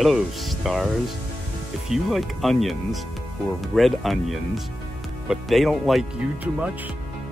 Hello, stars. If you like onions or red onions, but they don't like you too much,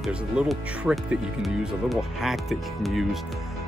there's a little trick that you can use, a little hack that you can use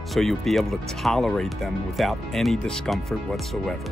so you'll be able to tolerate them without any discomfort whatsoever.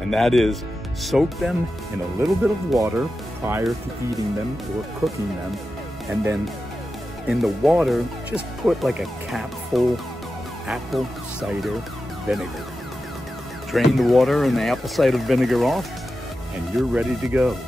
And that is soak them in a little bit of water prior to eating them or cooking them. And then in the water, just put like a capful of apple cider vinegar. Drain the water and the apple cider vinegar off, and you're ready to go.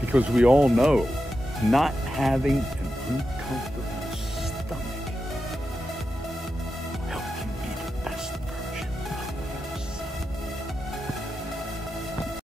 Because we all know not having an uncomfortable stomach